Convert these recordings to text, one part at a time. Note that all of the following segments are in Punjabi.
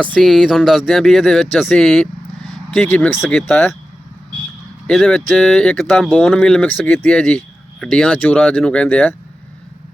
ਅਸੀਂ ਤੁਹਾਨੂੰ ਦੱਸਦੇ ਹਾਂ ਵੀ ਇਹਦੇ ਵਿੱਚ ਅਸੀਂ ਕੀ ਕੀ ਮਿਕਸ ਕੀਤਾ ਹੈ। ਇਹਦੇ ਵਿੱਚ ਇੱਕ ਤਾਂ ਬੋਨ ਮਿਲ ਮਿਕਸ ਕੀਤੀ ਹੈ ਜੀ, ਹੱਡੀਆਂ ਚੂਰਾ ਜਿਹਨੂੰ ਕਹਿੰਦੇ ਆ।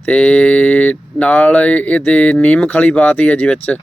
ਤੇ ਨਾਲ ਇਹਦੇ ਨੀਮ ਖਲੀ ਪਾਤੀ ਹੈ ਜੀ ਵਿੱਚ।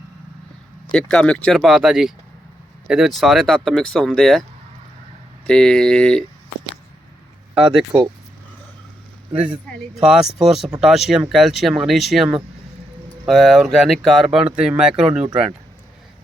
ਇੱਕ ਆ ਮਿਕਸਚਰ ਪਾਤਾ ਜੀ, ਇਹਦੇ ਵਿੱਚ ਸਾਰੇ ਤੱਤ ਮਿਕਸ ਹੁੰਦੇ ਆ। ਤੇ ਆ ਦੇਖੋ phosphorus potassium calcium magnesium organic carbon ਤੇ ਮਾਈਕਰੋ ਨਿਊਟ੍ਰੈਂਟ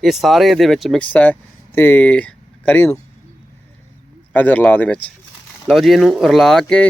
ਇਹ ਸਾਰੇ ਇਹਦੇ ਵਿੱਚ ਮਿਕਸ ਹੈ ਤੇ ਕਰੀ ਇਹਨੂੰ ਅਦਰ ਲਾ ਦੇ ਵਿੱਚ। ਲਓ ਜੀ ਇਹਨੂੰ ਰਲਾ ਕੇ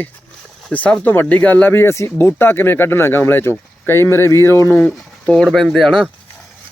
ਤੇ ਸਭ ਤੋਂ ਵੱਡੀ ਗੱਲ ਆ ਵੀ ਅਸੀਂ ਬੂਟਾ ਕਿਵੇਂ ਕੱਢਣਾ ਗਮਲੇ ਚੋਂ। ਕਈ ਮੇਰੇ ਵੀਰ ਉਹਨੂੰ ਤੋੜ ਪੈਂਦੇ ਆ ਨਾ,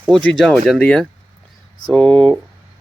ਉਹ ਚੀਜ਼ਾਂ ਹੋ ਜਾਂਦੀਆਂ। ਸੋ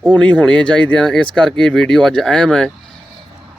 ਉਹ ਨਹੀਂ ਹੋਣੀਆਂ ਚਾਹੀਦੀਆਂ। ਇਸ ਕਰਕੇ ਵੀਡੀਓ ਅੱਜ ਅਹਿਮ ਹੈ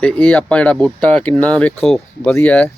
ਤੇ ਇਹ ਆਪਾਂ ਜਿਹੜਾ ਬੂਟਾ ਕਿੰਨਾ ਵੇਖੋ, ਵਧੀਆ ਹੈ।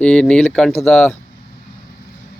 ਇਹ ਨੀਲਕੰਠ ਦਾ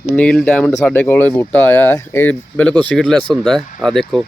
ਨੀਲ ਡਾਇਮੰਡ ਸਾਡੇ ਕੋਲ ਬੂਟਾ ਆਇਆ ਹੈ। ਇਹ ਬਿਲਕੁਲ ਸੀਡਲੈਸ ਹੁੰਦਾ ਹੈ। ਆ ਦੇਖੋ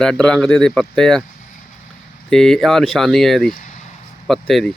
ਰੈੱਡ ਰੰਗ ਦੇ ਇਹਦੇ ਪੱਤੇ ਆ ਤੇ ਆਹ ਨਿਸ਼ਾਨੀ ਹੈ ਇਹਦੀ, ਪੱਤੇ ਦੀ।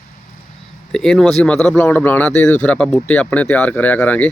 ਤੇ ਇਹਨੂੰ ਅਸੀਂ ਮਦਰ ਪਲਾਂਟ ਬਣਾਉਣਾ ਤੇ ਇਹਦੇ ਫਿਰ ਆਪਾਂ ਬੂਟੇ ਆਪਣੇ ਤਿਆਰ ਕਰਿਆ ਕਰਾਂਗੇ।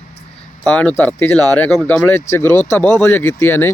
ਤਾਂ ਇਹਨੂੰ ਧਰਤੀ 'ਚ ਲਾ ਰਹੇ ਹਾਂ ਕਿਉਂਕਿ ਗਮਲੇ 'ਚ ਗਰੋਥ ਤਾਂ ਬਹੁਤ ਵਧੀਆ ਕੀਤੀ ਹੈ ਇਹਨੇ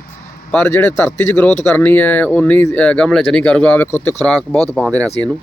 ਪਰ ਜਿਹੜੇ ਧਰਤੀ 'ਚ ਗਰੋਥ ਕਰਨੀ ਹੈ ਉਨੀ ਗਮਲੇ 'ਚ ਨਹੀਂ ਕਰੂਗਾ। ਆ ਵੇਖੋ ਤੇ ਖੁਰਾਕ ਬਹੁਤ ਪਾਉਂਦੇ ਨੇ ਅਸੀਂ ਇਹਨੂੰ।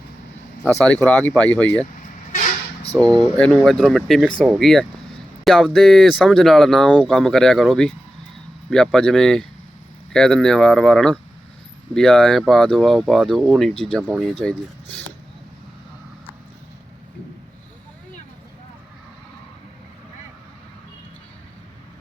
ਆ ਸਾਰੀ ਖੁਰਾਕ ਹੀ ਪਾਈ ਹੋਈ ਹੈ। ਸੋ ਇਹਨੂੰ ਇਧਰੋਂ ਮਿੱਟੀ ਮਿਕਸ ਹੋ ਗਈ ਹੈ। ਆਪਦੇ ਸਮਝ ਨਾਲ ਨਾ ਉਹ ਕੰਮ ਕਰਿਆ ਕਰੋ ਵੀ ਵੀ ਆਪਾਂ ਜਿਵੇਂ ਕਹਿ ਦਿੰਨੇ ਆ ਵਾਰ-ਵਾਰ, ਹਨਾ? ਵੀ ਆ ਐ ਪਾ ਦਿਓ ਆ ਪਾ ਦਿਓ, ਉਹ ਨਹੀਂ ਚੀਜ਼ਾਂ ਪਾਉਣੀਆਂ ਚਾਹੀਦੀਆਂ।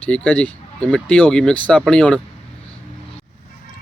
ਠੀਕ ਹੈ ਜੀ, ਇਹ ਮਿੱਟੀ ਹੋ ਗਈ, ਮਿਕਸ ਆਪਣੀ ਹੁਣ।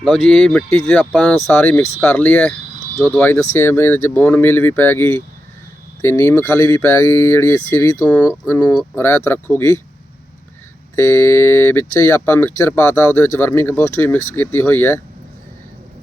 ਲਓ ਜੀ, ਇਹ ਮਿੱਟੀ 'ਚ ਆਪਾਂ ਸਾਰੀ ਮਿਕਸ ਕਰ ਲਈ ਹੈ। ਜੋ ਦਵਾਈ ਦੱਸੀ ਹੈ ਇਹਦੇ 'ਚ ਬੋਨ ਮੀਲ ਵੀ ਪੈ ਗਈ। ਤੇ ਨੀਮ ਖਾਲੀ ਵੀ ਪੈ ਗਈ, ਜਿਹੜੀ ਸਿਰੀ ਤੋਂ ਇਹਨੂੰ ਰਹਿਤ ਰੱਖੂਗੀ। ਤੇ ਵਿੱਚ ਹੀ ਆਪਾਂ ਮਿਕਸਚਰ ਪਾਤਾ, ਉਹਦੇ ਵਿੱਚ ਵਰਮੀ ਕੰਪੋਸਟ ਵੀ ਮਿਕਸ ਕੀਤੀ ਹੋਈ ਹੈ।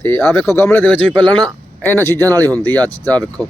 ਤੇ ਆਹ ਵੇਖੋ, ਗਮਲੇ ਦੇ ਵਿੱਚ ਵੀ ਪਹਿਲਾਂ ਨਾ ਇਹਨਾਂ ਚੀਜ਼ਾਂ ਨਾਲ ਹੀ ਹੁੰਦੀ ਆ ਅੱਜ, ਆਹ ਵੇਖੋ।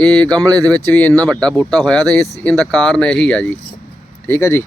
ਇਹ ਗਮਲੇ ਦੇ ਵਿੱਚ ਵੀ ਇੰਨਾ ਵੱਡਾ ਬੂਟਾ ਹੋਇਆ ਤੇ ਇਸ, ਇਹਦਾ ਕਾਰਨ ਇਹੀ ਆ ਜੀ। ਠੀਕ ਹੈ ਜੀ?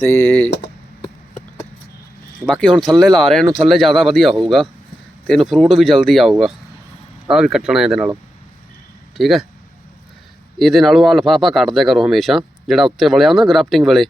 ਤੇ ਬਾਕੀ ਹੁਣ ਥੱਲੇ ਲਾ ਰਹੇ ਇਹਨੂੰ ਥੱਲੇ ਜ਼ਿਆਦਾ ਵਧੀਆ ਹੋਊਗਾ ਤੇ ਇਹਨੂੰ ਫਰੂਟ ਵੀ ਜਲਦੀ ਆਊਗਾ। ਆਹ ਵੀ ਕੱਟਣਾ ਇਹਦੇ ਨਾਲੋਂ। ਠੀਕ ਹੈ? ਇਹਦੇ ਨਾਲੋਂ ਆ ਲਫਾਫਾ ਕੱਟ ਦਿਆ ਕਰੋ ਹਮੇਸ਼ਾ, ਜਿਹੜਾ ਉੱਤੇ ਵਲਿਆ ਹੁੰਦਾ ਗ੍ਰਾਫਟਿੰਗ ਵੇਲੇ।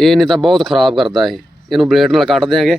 ਇਹ ਨਹੀਂ ਤਾਂ ਬਹੁਤ ਖਰਾਬ ਕਰਦਾ ਇਹ। ਇਹਨੂੰ ਬਲੇਡ ਨਾਲ ਕੱਟ ਦਿਆਂਗੇ।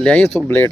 ਲਿਆਈ ਇਥੋਂ ਬਲੇਡ।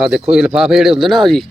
ਆ ਦੇਖੋ, ਇਹ ਲਫਾਫੇ ਜਿਹੜੇ ਹੁੰਦੇ ਨਾ ਜੀ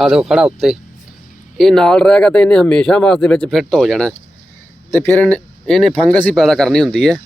ਆ ਦੇਖੋ ਖੜਾ ਉੱਤੇ। ਇਹ ਨਾਲ ਰਹੇਗਾ ਤਾਂ ਇਹਨੇ ਹਮੇਸ਼ਾ ਵਾਸਤੇ ਵਿੱਚ ਫਿੱਟ ਹੋ ਜਾਣਾ। ਤੇ ਫਿਰ ਇਹਨੇ- ਇਹਨੇ ਫੰਗਸ ਹੀ ਪੈਦਾ ਕਰਨੀ ਹੁੰਦੀ ਹੈ।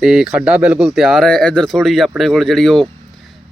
ਤੇ ਖੱਡਾ ਬਿਲਕੁਲ ਤਿਆਰ ਹੈ। ਇੱਧਰ ਥੋੜੀ ਜਿਹੀ ਆਪਣੇ ਕੋਲ ਜਿਹੜੀ ਉਹ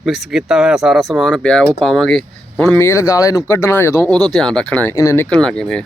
ਮਿਕਸ ਕੀਤਾ ਹੋਇਆ ਸਾਰਾ ਸਮਾਨ ਪਿਆ, ਉਹ ਪਾਵਾਂਗੇ। ਹੁਣ ਮੇਲ ਗਾਲੇ ਨੂੰ ਕੱਢਣਾ ਜਦੋਂ, ਉਦੋਂ ਧਿਆਨ ਰੱਖਣਾ ਹੈ, ਇਹਨੇ ਨਿਕਲਣਾ ਕਿਵੇਂ ਹੈ?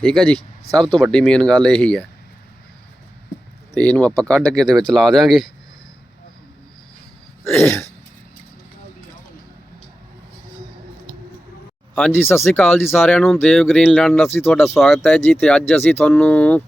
ਠੀਕ ਹੈ ਜੀ? ਸਭ ਤੋਂ ਵੱਡੀ ਮੇਨ ਗੱਲ ਇਹੀ ਹੈ। ਤੇ ਇਹਨੂੰ ਆਪਾਂ ਕੱਢ ਕੇ ਦੇ ਵਿੱਚ ਲਾ ਦਿਆਂਗੇ। ਹਾਂਜੀ, ਸਤਿ ਸ੍ਰੀ ਅਕਾਲ ਜੀ ਸਾਰਿਆਂ ਨੂੰ। ਦੇਵ ਗ੍ਰੀਨਲੈਂਡ ਅਸੀਂ ਤੁਹਾਡਾ ਸਵਾਗਤ ਹੈ ਜੀ ਤੇ ਅੱਜ ਅਸੀਂ ਤੁਹਾਨੂੰ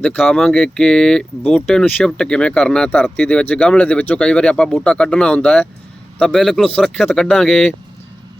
ਦਿਖਾਵਾਂਗੇ ਕਿ ਬੂਟੇ ਨੂੰ ਸ਼ਿਫਟ ਕਿਵੇਂ ਕਰਨਾ ਹੈ ਧਰਤੀ ਦੇ ਵਿੱਚ। ਗਮਲੇ ਦੇ ਵਿੱਚੋਂ ਕਈ ਵਾਰੀ ਆਪਾਂ ਬੂਟਾ ਕੱਢਣਾ ਹੁੰਦਾ ਹੈ, ਤਾਂ ਬਿਲਕੁਲ ਸੁਰੱਖਿਅਤ ਕੱਢਾਂਗੇ।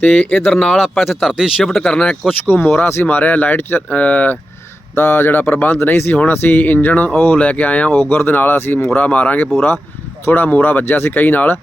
ਤੇ ਇਧਰ ਨਾਲ ਆਪਾਂ ਇੱਥੇ ਧਰਤੀ ਸ਼ਿਫਟ ਕਰਨਾ ਹੈ। ਕੁਝ ਕੁ ਮੋਰਾ ਅਸੀਂ ਮਾਰਿਆ ਲਾਈਟ ਚ ਦਾ ਜਿਹੜਾ ਪ੍ਰਬੰਧ ਨਹੀਂ ਸੀ, ਹੁਣ ਅਸੀਂ ਇੰਜਣ ਉਹ ਲੈ ਕੇ ਆਏ ਆ ਓਗਰ ਦੇ ਨਾਲ ਅਸੀਂ ਮੋਰਾ ਮਾਰਾਂਗੇ ਪੂਰਾ। ਥੋੜਾ ਮੋਰਾ ਵੱਜਿਆ ਸੀ ਕਈ ਨਾਲ।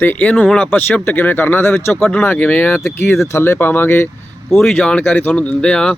ਤੇ ਇਹਨੂੰ ਹੁਣ ਆਪਾਂ ਸ਼ਿਫਟ ਕਿਵੇਂ ਕਰਨਾ ਤੇ ਵਿੱਚੋਂ ਕੱਢਣਾ ਕਿਵੇਂ ਆ ਤੇ ਕੀ ਇਹਦੇ ਥੱਲੇ ਪਾਵਾਂਗੇ, ਪੂਰੀ ਜਾਣਕਾਰੀ ਤੁਹਾਨੂੰ ਦਿੰਦੇ ਆ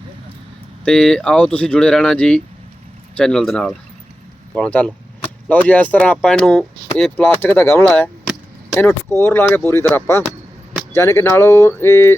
ਤੇ ਆਓ ਤੁਸੀਂ ਜੁੜੇ ਰਹਿਣਾ ਜੀ ਚੈਨਲ ਦੇ ਨਾਲ। ਪਾਉਣਾ ਚੱਲ? ਲਓ ਜੀ, ਇਸ ਤਰ੍ਹਾਂ ਆਪਾਂ ਇਹਨੂੰ, ਇਹ ਪਲਾਸਟਿਕ ਦਾ ਗਮਲਾ ਹੈ। ਇਹਨੂੰ ਟਕੋਰ ਲਾਂਗੇ ਪੂਰੀ ਤਰ੍ਹਾਂ ਆਪਾਂ। ਯਾਨੀ ਕਿ ਨਾਲੋਂ ਇਹ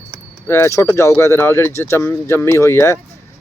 ਛੁੱਟ ਜਾਊਗਾ ਇਹਦੇ ਨਾਲ ਜਿਹੜੀ ਜ- ਜੰਮੀ ਹੋਈ ਹੈ,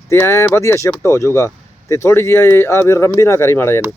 ਤੇ ਐ ਵਧੀਆ ਸ਼ਿਫਟ ਹੋ ਜਾਊਗਾ। ਤੇ ਥੋੜੀ ਜਿਹੀ ਆ ਵੀ ਰੰਬੀ ਨਾ ਕਰੀ ਮਾੜਾ ਜਿਹਾ ਇਹਨੂੰ।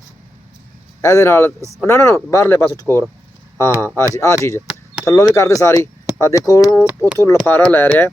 ਇਹਦੇ ਨਾਲ, ਨਾ ਨਾ ਨਾ, ਬਾਹਰਲੇ ਪਾਸੇ ਟਕੋਰ। ਹਾਂ ਆ ਜੀ ਆ ਚੀਜ਼। ਥੱਲੋਂ ਵੀ ਕਰਦੇ ਸਾਰੀ। ਆ ਦੇਖੋ ਉਹਨੂੰ ਉਥੋਂ ਲਫਾਰਾ ਲੈ ਰਿਹਾ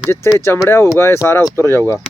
ਜਿੱਥੇ ਚਮੜਿਆ ਹੋਊਗਾ, ਇਹ ਸਾਰਾ ਉਤਰ ਜਾਊਗਾ।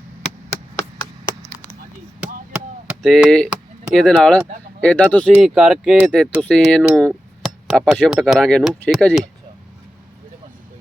ਤੇ ਇਹਦੇ ਨਾਲ ਇਦਾਂ ਤੁਸੀਂ ਕਰਕੇ ਤੇ ਤੁਸੀਂ ਇਹਨੂੰ ਆਪਾਂ ਸ਼ਿਫਟ ਕਰਾਂਗੇ ਇਹਨੂੰ। ਠੀਕ ਹੈ ਜੀ?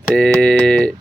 ਤੇ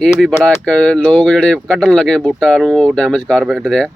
ਇਹ ਵੀ ਬੜਾ ਇੱਕ ਲੋਕ ਜਿਹੜੇ ਕੱਢਣ ਲੱਗੇ ਬੂਟਾ ਨੂੰ ਉਹ ਡੈਮੇਜ ਕਰ ਬੈਠਦੇ ਆ।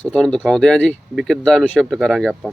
ਸੋ ਤੁਹਾਨੂੰ ਦਿਖਾਉਂਦੇ ਆ ਜੀ ਵੀ ਕਿੱਦਾਂ ਇਹਨੂੰ ਸ਼ਿਫਟ ਕਰਾਂਗੇ ਆਪਾਂ।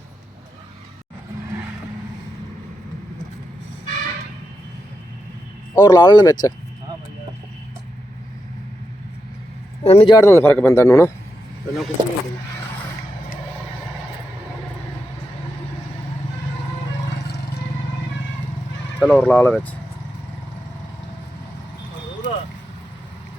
ਔਰ ਲਾ ਲੈਣ ਵਿੱਚ। ਇੰਨੀ ਜਾੜ ਨਾਲ ਫ਼ਰਕ ਪੈਂਦਾ ਨਾ ਪਹਿਲਾਂ ਕੁਝ ਨਹੀਂ ਹੁੰਦਾ। ਚਲੋ ਔਰ ਲਾ ਲੈ ਵਿੱਚ।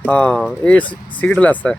ਹਾਂ ਇਹ ਸੀਡਲੈਸ ਹੈ।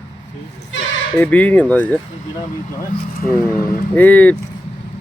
ਇਹ ਬੀਜ ਨਹੀਂ ਹੁੰਦਾ ਜੀ। ਬਿਨਾ ਵੀ ਤੋਂ ਹੈ। ਹੂੰ ਇਹ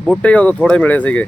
ਬੂਟੇ ਉਦੋਂ ਥੋੜੇ ਮਿਲੇ ਸੀਗੇ।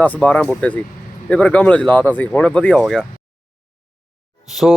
10 12 ਬੂਟੇ ਸੀ। ਇਹ ਫਿਰ ਗਮਲੇ ਚ ਲਾਤਾ ਸੀ। ਹੁਣ ਵਧੀਆ ਹੋ ਗਿਆ। ਸੋ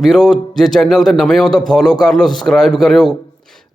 ਵੀਰੋ ਜੇ ਚੈਨਲ ਤੇ ਨਵੇਂ ਹੋ ਤਾਂ ਫੋਲੋ ਕਰ ਲਓ ਸਬਸਕ੍ਰਾਈਬ ਕਰਿਓ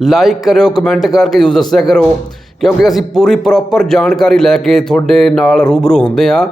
ਲਾਈਕ ਕਰਿਓ ਕਮੈਂਟ ਕਰਕੇ ਜ਼ਰੂਰ ਦੱਸਿਆ ਕਰੋ ਕਿਉਂਕਿ ਅਸੀਂ ਪੂਰੀ ਪ੍ਰੋਪਰ ਜਾਣਕਾਰੀ ਲੈ ਕੇ ਤੁਹਾਡੇ ਨਾਲ ਰੂਬਰੂ ਹੁੰਦੇ ਆ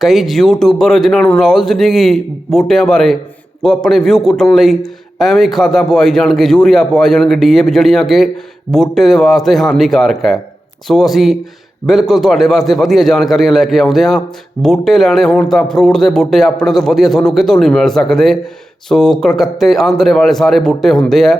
ਕਈ ਯੂਟਿਊਬਰ ਜਿਨ੍ਹਾਂ ਨੂੰ ਨੌਲੇਜ ਨਹੀਂ ਗੀ ਬੂਟਿਆਂ ਬਾਰੇ ਉਹ ਆਪਣੇ ਵਿਊ ਕੁੱਟਣ ਲਈ ਐਵੇਂ ਹੀ ਖਾਦਾਂ ਪਵਾਈ ਜਾਣਗੇ, ਯੂਰੀਆ ਪਵਾਈ ਜਾਣਗੇ ਡੀਏਪੀ ਜਿਹੜੀਆਂ ਕਿ ਬੂਟੇ ਦੇ ਵਾਸਤੇ ਹਾਨੀਕਾਰਕ ਹੈ। ਸੋ ਅਸੀਂ ਬਿਲਕੁਲ ਤੁਹਾਡੇ ਵਾਸਤੇ ਵਧੀਆ ਜਾਣਕਾਰੀਆਂ ਲੈ ਕੇ ਆਉਂਦੇ ਹਾਂ। ਬੂਟੇ ਲੈਣੇ ਹੋਣ ਤਾਂ ਫਰੂਟ ਦੇ ਬੂਟੇ ਆਪਣੇ ਤੋਂ ਵਧੀਆ ਤੁਹਾਨੂੰ ਕਿਤੋਂ ਨਹੀਂ ਮਿਲ ਸਕਦੇ। ਸੋ ਕਲਕੱਤੇ ਆਂਧਰੇ ਵਾਲੇ ਸਾਰੇ ਬੂਟੇ ਹੁੰਦੇ ਆ,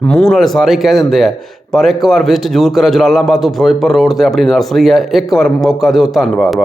ਮੂੰਹ ਨਾਲ ਸਾਰੇ ਕਹਿ ਦਿੰਦੇ ਆ। ਪਰ ਇੱਕ ਵਾਰ ਵਿਜ਼ਿਟ ਜ਼ਰੂਰ ਕਰੋ ਜਲਾਲਾਬਾਦ ਤੋਂ ਫਿਰੋਜ਼ਪੁਰ ਰੋਡ ਤੇ ਆਪਣੀ ਨਰਸਰੀ ਹੈ। ਇੱਕ ਵਾਰ ਮੌਕਾ ਦਿਓ, ਧੰਨਵਾਦ।